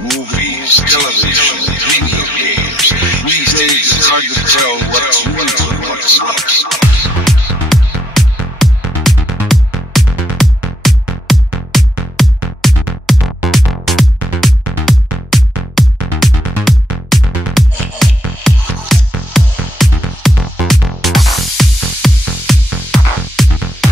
Movies, television, video games. These days it's hard to tell what's real and what's not.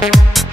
Movies,